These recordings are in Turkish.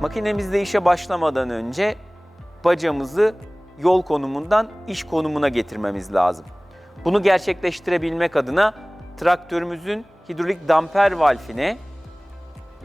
Makinemizde işe başlamadan önce bacamızı yol konumundan iş konumuna getirmemiz lazım. Bunu gerçekleştirebilmek adına traktörümüzün hidrolik damper valfine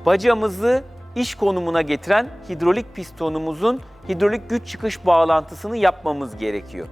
bacamızı iş konumuna getiren hidrolik pistonumuzun hidrolik güç çıkış bağlantısını yapmamız gerekiyor.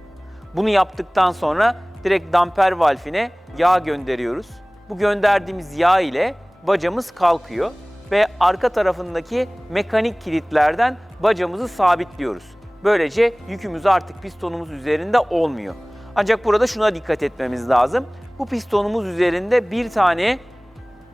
Bunu yaptıktan sonra direkt damper valfine yağ gönderiyoruz. Bu gönderdiğimiz yağ ile bacamız kalkıyor ve arka tarafındaki mekanik kilitlerden bacamızı sabitliyoruz. Böylece yükümüz artık pistonumuz üzerinde olmuyor. Ancak burada şuna dikkat etmemiz lazım. Bu pistonumuz üzerinde bir tane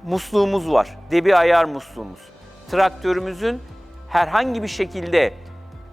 musluğumuz var. Debi ayar musluğumuz. Traktörümüzün herhangi bir şekilde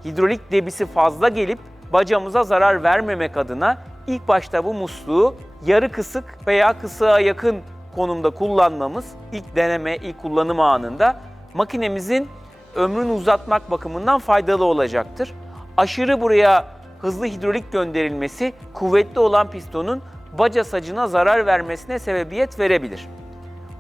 hidrolik debisi fazla gelip bacamıza zarar vermemek adına ilk başta bu musluğu yarı kısık veya kısığa yakın konumda kullanmamız ilk deneme, ilk kullanım anında makinemizin ömrünü uzatmak bakımından faydalı olacaktır. Aşırı buraya hızlı hidrolik gönderilmesi kuvvetli olan pistonun baca sacına zarar vermesine sebebiyet verebilir.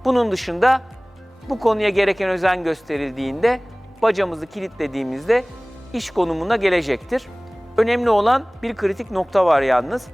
Bunun dışında bu konuya gereken özen gösterildiğinde bacamızı kilitlediğimizde iş konumuna gelecektir. Önemli olan bir kritik nokta var yalnız.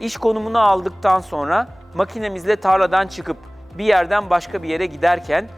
İş konumunu aldıktan sonra makinemizle tarladan çıkıp bir yerden başka bir yere giderken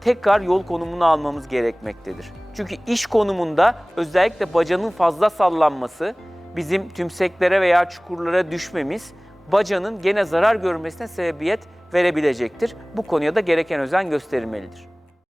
tekrar yol konumunu almamız gerekmektedir. Çünkü iş konumunda özellikle bacanın fazla sallanması, bizim tümseklere veya çukurlara düşmemiz bacanın gene zarar görmesine sebebiyet verebilecektir. Bu konuya da gereken özen gösterilmelidir.